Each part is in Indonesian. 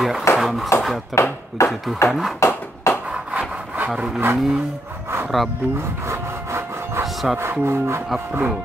Ya, salam sejahtera, puji Tuhan. Hari ini Rabu 1 April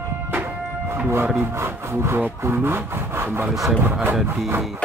2020 kembali saya berada di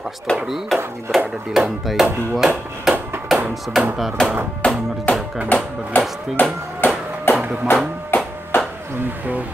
Pastori. Ini berada di lantai 2 dan sementara mengerjakan berlisting demam untuk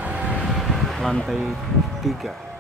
lantai 3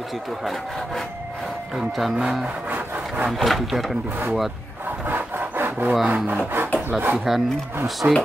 puji Tuhan. Rencana lantai 3 akan dibuat ruang latihan musik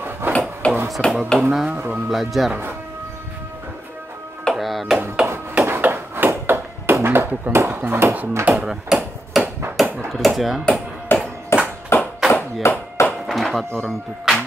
ruang serbaguna ruang belajar. Dan ini tukang-tukang yang sementara bekerja. Ya empat orang tukang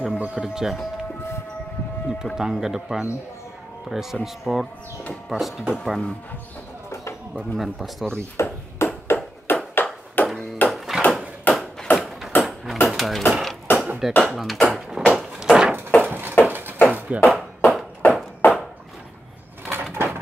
yang bekerja. Ini tetangga depan present sport pas di depan bangunan pastori ini lantai dek lantai tiga.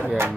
Yang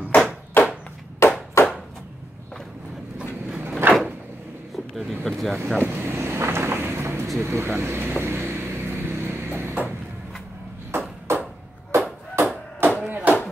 sudah dikerjakan puji Tuhan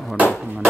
mohon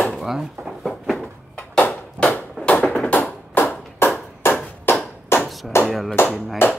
saya lagi naik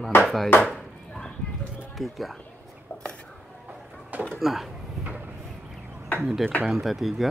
lantai tiga. Nah ini dek lantai tiga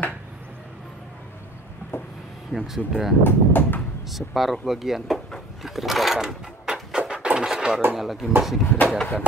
yang sudah separuh bagian dikerjakan. Dan separuhnya lagi masih dikerjakan.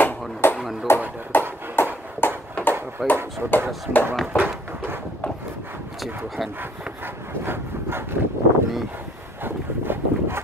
Mohon dukungan doa dari Bapak Ibu Saudara semua. Puji Tuhan. Ini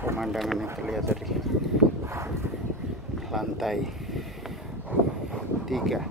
pemandangan yang terlihat dari lantai tiga